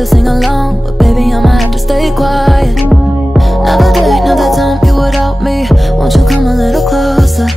to sing along But baby, I'ma have to stay quiet. Another day, another time, you without me. Won't you come a little closer?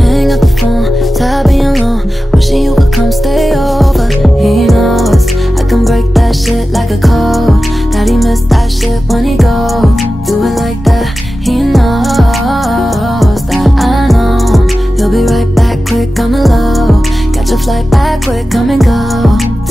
Hang up the phone, tired being alone. Wishing you could come stay over. He knows I can break that shit like a cold That he missed that shit when he go. Do it like that, he knows That I know. He'll be right back quick, on the low Catch a flight back quick, come and go.